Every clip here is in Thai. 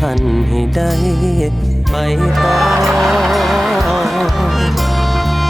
สัมพันให้ได้ไปต่อ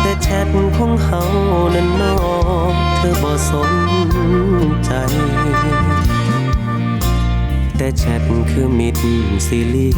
แต่แชทของเฮานั้นนอกเธอบ่สนใจ แต่แชทคือมิดซีรี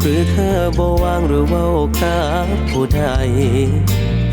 หรือเธอบ่วางหรือว่ากับผู้ใด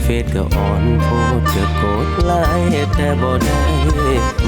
เฟซก็อ่อนโพดก็โกดไลค์แต่บ่ได้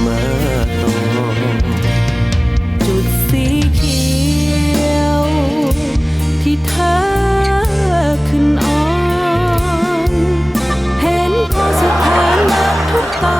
มาตอจุด ตอ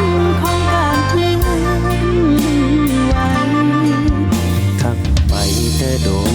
นของการเคลื่อนไหวทักไปแต่โดน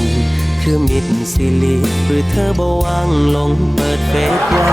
คือมิดซิลีหรือเธอบ่วางลงเปิดเฟซไว้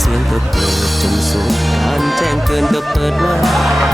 เสียงก็เปิดจนสุดการแจ้งเตือนก็เปิดไว้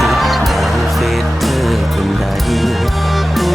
ติดแนวเฟซเธอคนใดโอ้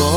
บ่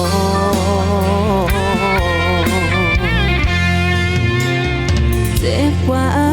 เจ็บกว่า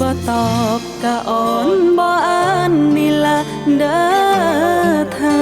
บ่ตอบกะอ่อนบ่อ่านนี่ละเด้อเธอ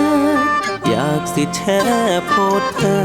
อยากสิแช่โพดเธอ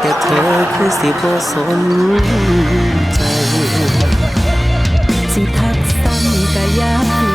แต่เธอคือสิบ่สนใจ สิทักซ้ำกะยาน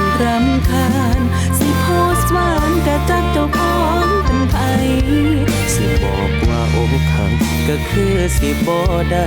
ว่าอกหักก็คือสิบ่ได้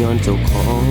ย้อนเจ้าของ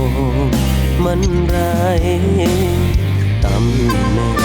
มันไรายตำแหน่ง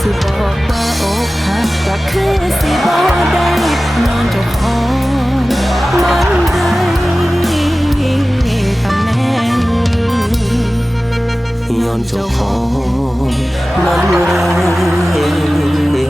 สิบอกว่าอกหักก็คือสิบ่ได้นอนเจ้าของมันได้ตำแหน่งย้อนเจ้าของมันไร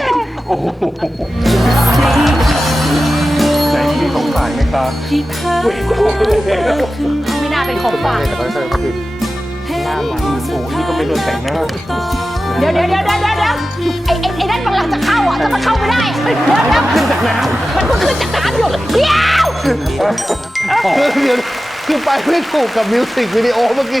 ดี๋ยวคือไปไม่ถูกกับมิวสิกวิดีโอเมื่อกี้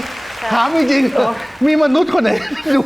ถามจริงๆเหรอมีมนุษย์คนไหนดู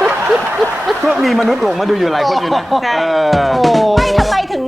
ำก็มีมนุษย์หลงมาดูอยู่หลายคนอยู่นะเออ ไม่ทำไมถึง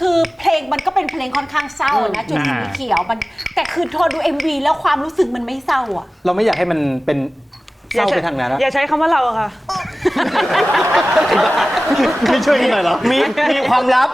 คือเพลงมันก็เป็นเพลงค่อนข้างเศร้านะจุดสีอ่าเขียวมัน แต่คือทนดู MV แล้วความรู้สึกมันไม่เศร้าอะ เราไม่อยากให้มันเป็นเศร้าไปทางนั้นนะอย่าใช้คำว่าเราอะค่ะ ไม่ช่วยกันหน่อยเหรอ มีมีความลับ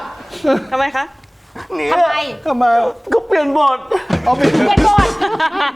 ทำไมคะ ทำไมทำไมก็เปลี่ยนบทเอาไปเป็นบท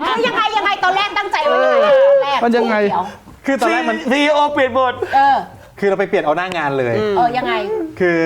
คือยังไงยังไงตอนแรกตั้งใจไว้ยังไงตอนแรกมันยังไงเดี๋วคือตอนแรกมันซีโอเปลี่ยนบทเออคือเราไปเปลี่ยนเอาหน้างานเลย เออ ยังไง คือ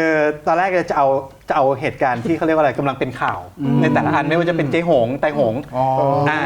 ตอนแรกจะเอาจะเอาเหตุการณ์ที่เขาเรียกว่าอะไรกำลังเป็นข่าว ในแต่ละอันไม่ว่าจะเป็นเจ๊หงไตหงอ๋ออ่า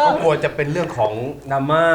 เขากลัวจะเป็นเรื่องของนาม่า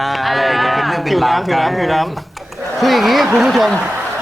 อ่าอะไรอย่างเงี้ยเป็นเรื่องเป็ผินวราวน้ำผิวน้ำผิวน้คืออย่างนี้คุณผู้ชม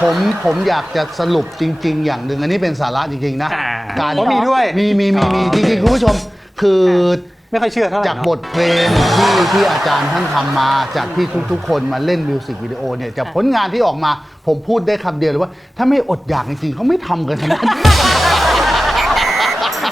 ผมผมอยากจะสรุปจริง ๆ อย่างหนึ่งอันนี้เป็นสาระจริง ๆ นะ อ่าการอ๋อมีด้วยมีมีมีมีอ๋อจริงๆคุณผู้ชม คือำไม่ค่อยเชื่อเท่าไหร่จากเนอะ บทเพลงที่ที่อาจารย์ท่านทำมา จากที่ทุก ๆ คนมาเล่นมิวสิกวิดีโอเนี่ยจากผลงานที่ออกมา ผมพูดได้คำเดียวเลยว่า ถ้าไม่อดอยากจริงๆเขาไม่ทำกันทั้งนั้น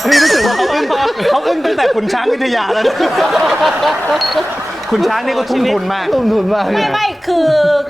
นี่รู้สึกว่าเขาอึ้งเขาอึ้งตั้งแต่ขุนช้างวิทยาแล้วนะ ขุนช้างนี่ก็ทุ่มทุนมากต้มทุนมาก ไม่ไม่คือ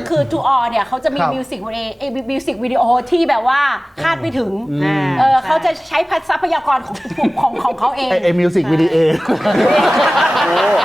คือทูออเนี่ยเขาจะมีครับมิวสิกวิดีโอเอมิวสิกวิดีโอที่แบบว่าคาดไม่ถึงอ่าเออเขาจะใช้พัทรัพยากรของของของเขาเองไอไอมิวสิกวิดีโอ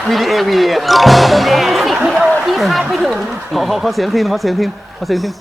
วีดีเอวีมิวสิกวิดีโอที่คาดไม่ถึง ขอขอขอเสียงทีนขอเสียงทีนขอเสียงทีน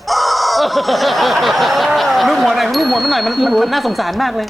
ลูกหัวหน่อยลูกหัวมันหน่อยมันมันมันน่าสงสารมากเลย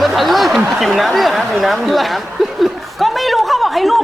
มันทะลึ่งหิวน้ำหิวน้ำหิวน้ำหิวน้ก็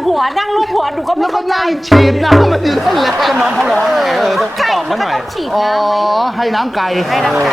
ห้รูปหัวนั่งรูปหัวดูก็ไม่แล้วก็เข้าใจนั่งฉีดน้ำมันอยู่นั่นแหละำก็ซะหน่อย ต้องฉีดอ๋อน้ำไหมให้น้ำไก่ให้น้ำไก่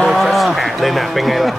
โดนแฉะเลยนะเป็นไงล่ะ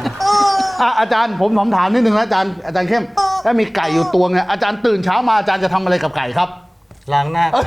อะอาจารย์ผมผมถามนิดนึงนะอาจารย์อาจารย์เข้มถ้ามีไก่อยู่ตัวเนี่ยอาจารย์ตื่นเช้ามาอาจารย์จะทำอะไรกับไก่ครับ ล้างหน้าไก่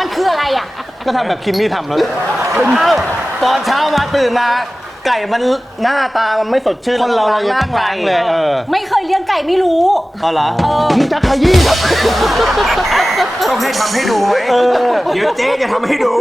มันคืออะไรอะ ก็ทำแบบคิมมี่ทำแล้วเอ้าตอนเช้ามาตื่นมา ไก่มันหน้าตามันไม่สดชื่นคนเราเรายังต้องล้างเลยเออไม่เคยเลี้ยงไก่ไม่รู้ เอาเหรอมึงจะขยี้ครับต้องให้ทำให้ดูไหมเดี๋ยวเจ๊จะทำให้ดู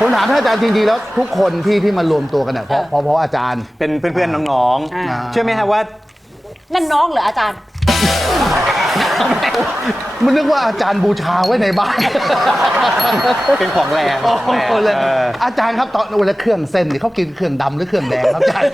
ผมถามท่านอาจารย์จริงๆแล้วทุกคนที่ที่มารวมตัวกันเนี่ยเพราะเพราะเพราะอาจารย์ เป็นเพื่อนๆน้องอ่า ๆ เชื่อไหมฮะว่า นั่นน้องเหรออาจารย์ มันนึกว่าอาจารย์บูชาไว้ในบ้าน เป็นของแรงโอ้ของแรงโหเลยเออ อาจารย์ครับตอนเวลาเครื่องเส้นนี่เขากินเครื่องดำหรือเครื่องแดงครับอาจารย์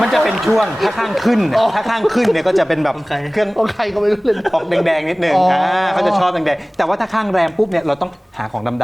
มันจะเป็นช่วงถ้าข้างขึ้นเนี่ยถ้าข้างขึ้นเนี่ยก็จะเป็นแบบเครื่อง ของใครก็ไม่รู้เลย ออกแดงๆนิดนึงอ๋ออ่อ่าเขาจะชอบแดงๆ แต่ว่าถ้าข้างแรมปุ๊บเนี่ยเราต้องหาของดำ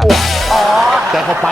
แต่ก็ไป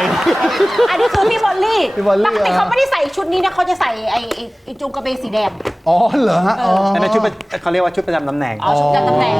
อันนี้คือพี่บอลลี่พี่บอลลี่ปกติอะเขาไม่ได้ใส่ชุดนี้นะเขาจะใส่ไอ้ไอ้ไอ้จุงกระเบนสีแดง อ๋อเหรอฮะอ๋อๆอันนั้นชุดประเขาเรียกว่าชุดประจำตำแหน่งอ๋อชุดประจำตำแหน่ง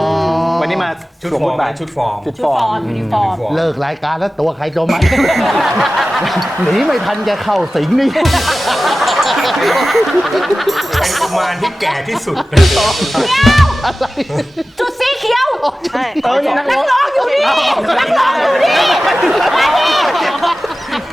วันนี้มาชุดสวมฟบอทร์มบาทชุดฟอร์มชุดชุดฟอฟอร์ร์มมยูนิฟอร์มเลิกรายการแล้วตัวใครตัวมันหนีไม่ทันแกเข้าสิงนี่เป็นกุมารที่แก่ที่สุดจุดสีเขียวใช่เออนี่นักนัร้กองร้องอยู่นี่นักร้องอยู่นี่มาดิ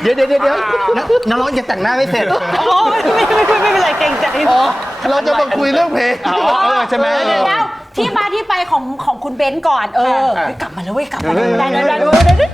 เดี๋ยวเดี๋ยวเดี๋ยวเดี๋ยวนักนักร้องยังแต่งหน้าไม่เสร็จโอ้ไม่ไม่ไม่ไม่ไม่เป็นไรเกรงใจอ๋อเราจะมาคุยเรื่องเพลงอ๋อเออใช่ไหมเดี๋ยว ที่มาที่ไปของของคุณเบนซ์ก่อนเออเฮ้ยกลับมาแล้วเว้ยกลับมาแล้วได้ได้ได้ได้ได้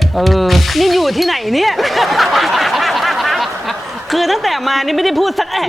นี่อยู่ที่ไหนเนี่ย คือตั้งแต่มานี่ไม่ได้พูดสักแอะ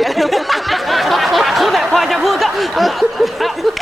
คือแบบพอจะพูดก็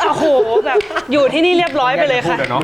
โอ้โหแบบอยู่ที่นี่เรียบร้อยไปเลยค่ะพูดอะเนาะ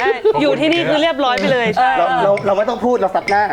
ใช่อยู่ที่นี่คือเรียบร้อยไปเลยใช่เราเราเราไม่ต้องพูดเราสักหน้า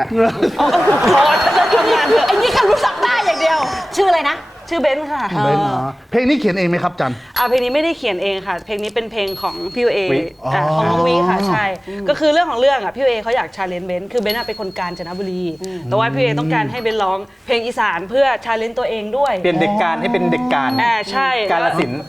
ขอจะทำงานเถอะไอ้นี่แค่รู้สักได้อย่างเดียว ชื่ออะไรนะ ชื่อเบนซ์ค่ะเบนซ์เหรอเพลงนี้เขียนเองไหมครับจัน อ่าเพลงนี้ไม่ได้เขียนเองค่ะ เพลงนี้เป็นเพลงของพี่เอวิอ่าของน้องวิค่ะใช่ ก็คือเรื่องของเรื่องอะพี่เอเขาอยากชาเลนจ์เบนซ์คือเบนซ์อะเป็นคนกาญจนบุรี แต่ว่าพี่เอต้องการให้เบนซ์ร้องเพลงอีสานเพื่อชาเลนจ์ตัวเองด้วยเปลี่ยนเด็กการให้เป็นเด็กการอ่าใช่การละสินธุ์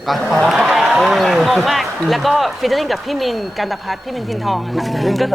งงมาก แล้วก็ฟิชเชอร์ลิงกับพี่มินกันตพัฒน์พี่มินทินทองอะค่ะก็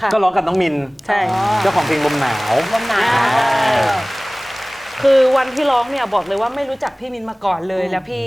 ค่ะก็ร้องกับน้องมิน ใช่ เจ้าของเพลงลมหนาว ลมหนาว คือวันที่ร้องเนี่ยบอกเลยว่าไม่รู้จักพี่มินมาก่อนเลย แล้วพี่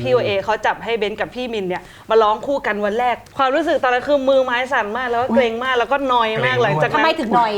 พี่โอเอเขาจับให้เบนซ์กับพี่มินเนี่ยมาร้องคู่กันวันแรก ความรู้สึกตอนนั้นคือมือไม้สั่นมากแล้วก็เกรงมากแล้วก็นอยมากหลังจากทำนั้นไมถึงหน่อย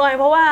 นอยเพราะว่า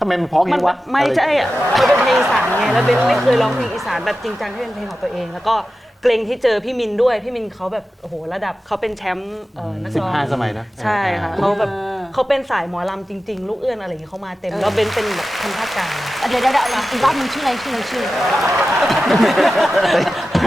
ทำไมมันเพราะมันงี้วะไม่ใช่อะมันเป็นเพลงอีสานไง แล้วเบนไม่เคยร้องเพลงอีสานแบบจริงจังที่เป็นเพลงของตัวเอง แล้วก็เกรงที่เจอพี่มินด้วย พี่มินเขาแบบ โอ้โห ระดับเขาเป็นแชมป์เอ่อนักร้อง15สมัยนะ ใช่ค่ะเขาแบบ เขาเป็นสายหมอลำจริง ๆ ลูกเอื้อนอะไรอย่างเงี้ยเขามาเต็ม แล้วเบนเป็นแบบคนภาคกลางเดี๋ยวเดี๋ยวเดี๋ยวอีกรอบนึงชื่ออะไรชื่ออะไรชื่ออะไ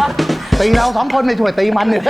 รตีเราสองคนไม่ช่วยตีมันเนี่ย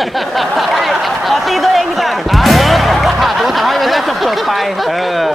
ใช่ขอตีตัวเองดีกว่าฆ่าตัวตายไปแล้วจบจบๆไปเออ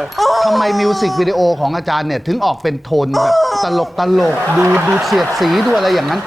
ทำไมมิวสิกวิดีโอของอาจารย์เนี่ย ถึงออกเป็นโทนแบบตลกตลกดูดูเสียดสีดูอะไรอย่างนั้น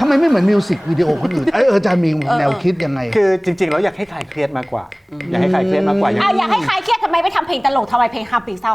ทำไมไม่เหมือนมิวสิกวิดีโอคนอื่นเอยเอออาจารย์มีแนวคิดยังไง คือจริงๆแล้วอยากให้คลายเครียดมากกว่า อยากให้คลายเครียดมากกว่าอย่างอะอยากให้ใครเครียดทำไมไม่ทำเพลงตลกทำไมเพลงฮัมเพลงเศร้า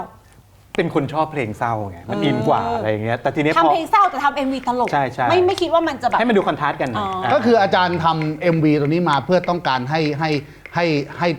เป็นคนชอบเพลงเศร้าไงมันอินกว่าอะไรอย่างเงี้ยแต่ทีเนี้ยพทำอเพลงเศร้าแต่ทำเอ็มวีตลก ใช่ใช่ ไม่ไม่คิดว่ามันจะแบบ ให้มันดูคอนทราสต์กันหน่อยอ๋ออะ ก็คืออาจารย์ทำ MV ตัวนี้มาเพื่อต้องการให้ให้ให้ให้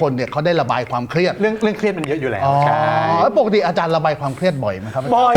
คนเนี่ยเขาได้ระบายความเครียดเรื่องเรื่องเครียดมันเยอะอยู่แล้วอ๋อใช่แล้วปกติอาจารย์ระบายความเครียดบ่อยไหมครับบอย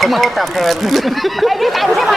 ขอโทษจับแทนไอ้นี่กันใช่ไหม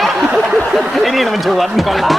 ไอ้นี่น่ะมันชวนก่อนละ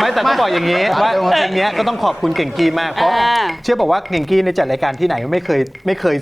ไม่แต่ต้องบอกอย่างนี้ว่าไม่เพลงเนี้ยก็ต้องขอบคุณเก่งกี้มากเพราะอ่าเชื่อบอกว่าเก่งกี้ในยจัดรายการที่ไหนไม่เคยไม่เคย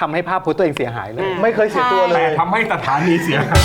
ทำให้ภาพโพสต์ตัวเองเสียหายเลย ไม่เคยเสียตัวเลแต่ยทำให้สถานีเสียหาย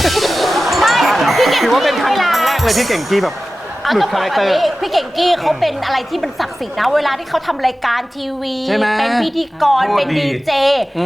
ไม่พี่เก่งถือว่าเป็นครั้งเวลาแรกเลยที่เก่งกี้แบบเอา หลุต้ดองบคาอกแรคแบเตบอร์นี้พี่เก่งกี้เขาเป็นอะไรที่มันศักดิ์สิทธิ์นะ เวลาที่เขาทำรายการทีวี ใช่ไหมเป็นพิธีกรโอ้เป็นดี ดีเจ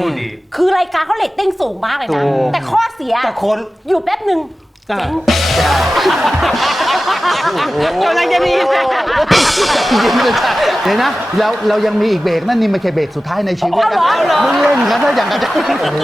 พูดดี คือรายการเขาเรตติ้งสูงมากเลยนะถูกแต่ข้อเสีย แต่คนอยู่แป๊บหนึ่งอะกำลังจะมีเดี๋ยวนะแล้วเรายังมีอีกเบรกนั่นนี่ไม่ใช่เบรกสุดท้ายในชีวิตอ๋อเหรอเหรอมึงเล่นกันถ้าอย่างกันจะ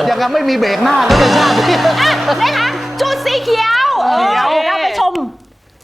อย่างกันไม่มีเบรกหน้าแล้วจะชาตินี้อะนะคะจุดสีเขียวเออเขียวเดี๋ยว เราไปชม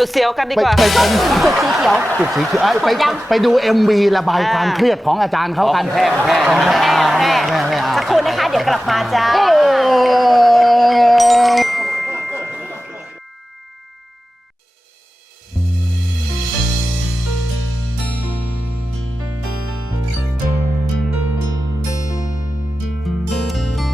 จุดเสียวกันดีไปกว่า ไปชมจุดสีเขียว จุดสีเขียวเอ้ยไปยัง ไปดู MV ระบายความเครียดของอาจารย์เขากันแพ้แพ้ของแท้แน่แน่แน่อะสักครู่นะคะ เดี๋ยวกลับมาจ้า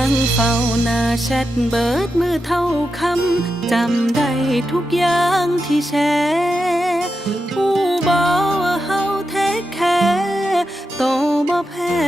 โอ้นั่งเฝ้าหน้าแชทเบิดมือเท่าคำจำได้ทุกอย่างที่แชร์ผู้บอกว่าเฮาเทคแคร์โตบ่แพ้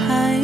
ภัย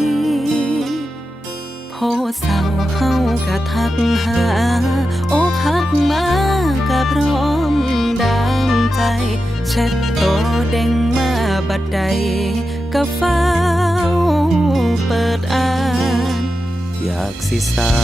โพสเศร้าเฮากะทักหา โอ้พักมากะพร้อมดังใจแชทโตเด้งมาบัดใดกะฟ้าเปิดอ่าน อยากสิสา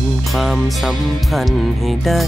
นความสัมพันธ์ให้ได้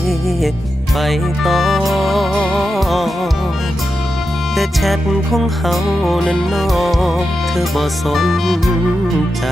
ไปต่อ แต่แชทของเฮานั้นนอกเธอบ่สนใจ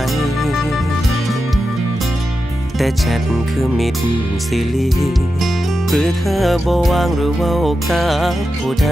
แต่แชทคือมิดซิลีหรือเธอบ่วางหรือเว่ากับผู้ใด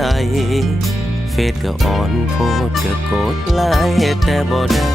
เฟซก็อ่อนโพดก็กดไลค์แต่บ่ได้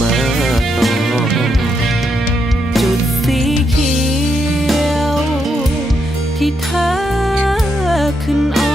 มาต่อจุดสีเขียว ที่เธอขึ้นอ่อ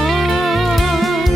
น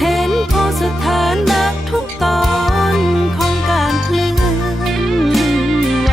เห็นโพสถานะทุกตอนของการเคลื่อนไหว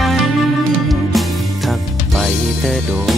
ทักไปแต่โดน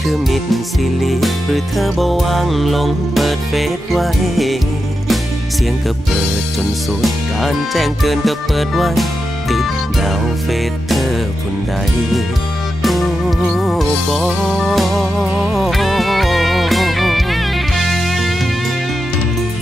คือมิดซิลี หรือเธอบ่วางลงเปิดเฟซไว้ เสียงก็เปิดจนสุด การแจ้งเตือนก็เปิดไว้ ติดดาวเฟซเธอผู้ใด โอ้บอ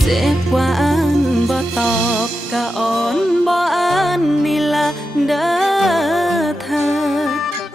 เจ็บกว่าอ่านบ่ตอบกะอ่อนบ่อ่านนี่ละเด้อเธอ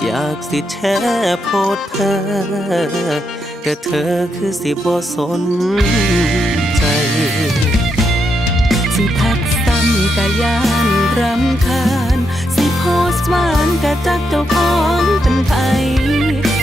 อยากสิแช่โพดเธอ แต่เธอคือสิบ่สนใจ สิทักซ้ำกะยานรำคาญ สิโพสต์หวานกะจักเจ้าของเป็นไผ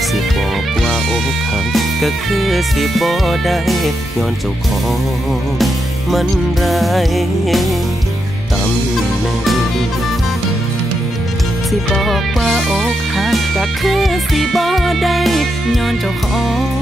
สิบอกว่าอกหักก็คือสิบ่ได้ย้อนเจ้าของมันไรตำแหน่งสิบอกว่าอกหักก็คือสิบ่ได้ย้อนเจ้าของ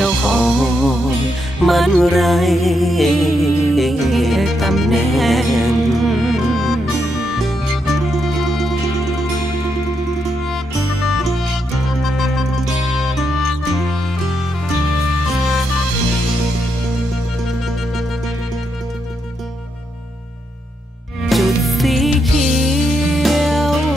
จ้าของมันไรตำแหน่ง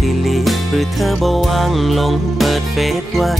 มิดซิลีหรือเธอบ่วางลงเปิดเฟซไว้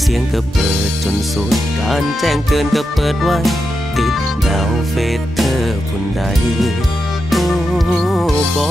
เสียงก็เปิดจนสุด การแจ้งเตือนก็เปิดไว้ ติดดาวเฟซเธอคนใด โอ้บอ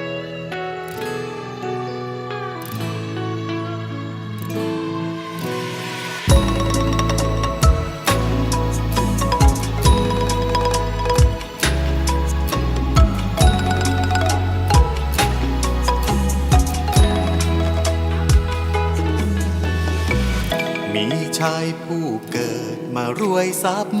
ทรัพย์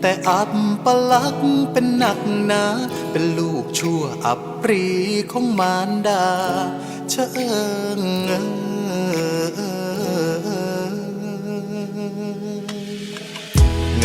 แต่อับปลักเป็นหนักหนา เป็นลูกชั่วอับปรีของมารดาเชิงเง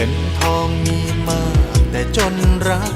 ินทองมีมากแต่จนรัก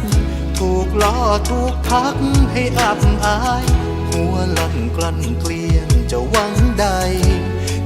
ถูกล้อถูกทักให้อับอาย หัวลั่นกลั้นเกลียงจะหวังใด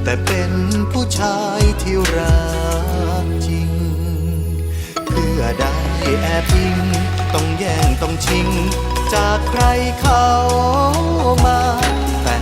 แต่เป็นผู้ชายที่รัก ได้แอบยิง ต้องแย่งต้องชิง จากใครเขามา แต่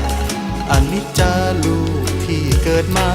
อันนี้จาลูกที่เกิดมา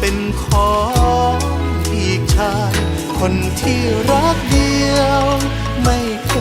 เป็นของอีกชายคนที่รักเดียว ไม่เค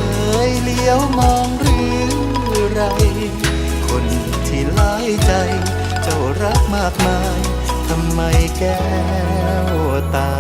ยเลี้ยวมองหรือไร คนที่หลายใจ เจ้ารักมากมายทำไมแก้วตา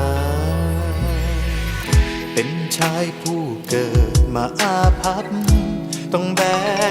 ชายผู้เกิดมาอาภัพ ต้องแบ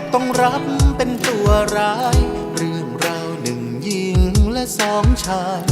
กต้องรับเป็นตัวร้าย เรื่องราวหนึ่งหญิงและสองชาย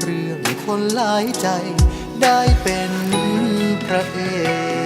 เรื่องคนหลายใจได้เป็นพระเอก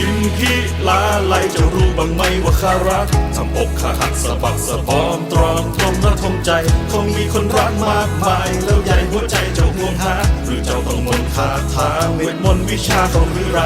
พิมพิลาไลจะรู้บ้างไหมว่าข้ารักทำอกข้าหักสะบักสะบอมตรอมตรงระทมใจ คงมีคนรักมากมาย แล้วใหญ่หัวใจเจ้าห่วงหาหรือเจ้าต้องมนต์คาถาเวทมนต์วิชาของหรือไร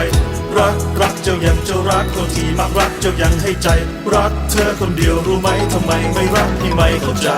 รักรักเจ้ายังเจ้ารักคนที่มักรักเจ้ายังให้ใจ รักเธอคนเดียวรู้ไหมทำไมไม่รักพี่ไม่เข้าใจ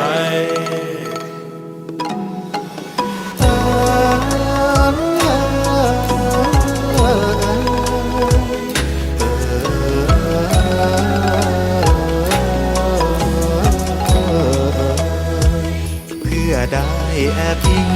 แอบอิง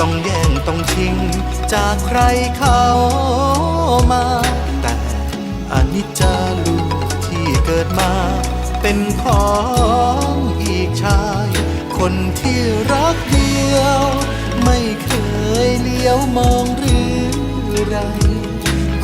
ต้องแย่งต้องชิง จากใครเขามา แต่อนิจจาลูกที่เกิดมา เป็นของอีกชาย คนที่รักเดียว ไม่เคยเลี้ยวมองหรือไร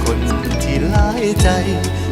คนที่หลายใจ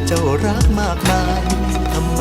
เจ้ารักมากมายทำไม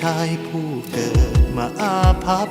ชายผู้เกิดมาอาภัพ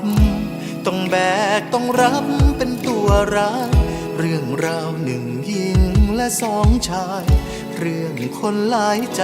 ต้องแบกต้องรับเป็นตัวร้ายเรื่องราวหนึ่งหญิงและสองชาย เรื่องคนหลายใจ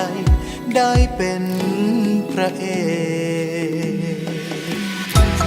ได้เป็นพระเอก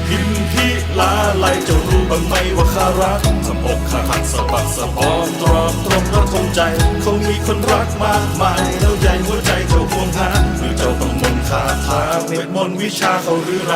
พิมพิลาไลจะรู้บ้างไหมว่าข้ารักทำอกข้าหักสะบักสะบอมตรอมตรมระทมใจคงมีคนรักมากมาย แล้วใหญ่หัวใจเจ้าห่วงหาหรือเจ้าต้องมน คาถาเวทมนต์วิชาเขาหรือไร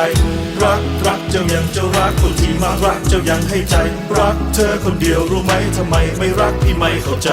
รักรักเจ้ายังเจ้ารักคนที่มารักเจ้ายังให้ใจ รักเธอคนเดียวรู้ไหมทำไมไม่รักพี่ไม่เข้าใจ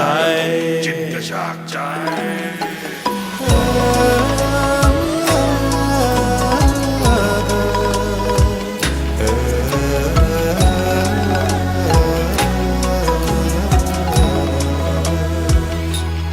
จิตกระชากใจ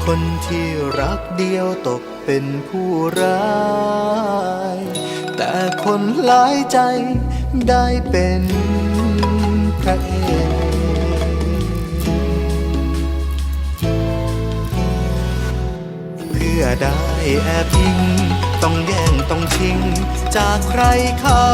คนที่รักเดียวตก เป็นผู้ร้ายแต่คนหลายใจได้เป็นพระเอกเพื่อได้แอบอิงต้องแย่งต้องชิง จากใครเขา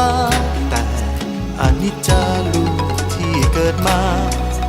มา แต่อนิจจาลูกที่เกิดมา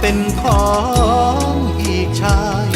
เป็นของอีกชาย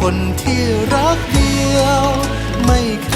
คนที่รักดี ยว ไม่เค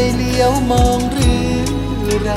ยเลี้ยวมองหรือไร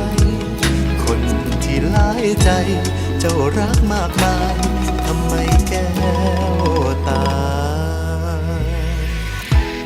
คนที่หลายใจ เจ้ารักมากมายทำไมแก้วตา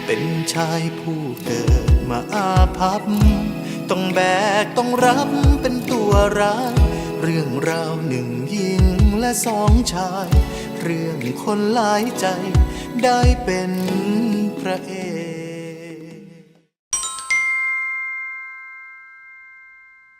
เป็นชายผู้เกิดมาอาภัพ ต้องแบกต้องรับเป็นตัวร้ายเรื่องราวหนึ่งหญิงและสองชาย เรื่องคนหลายใจได้เป็นพระเอก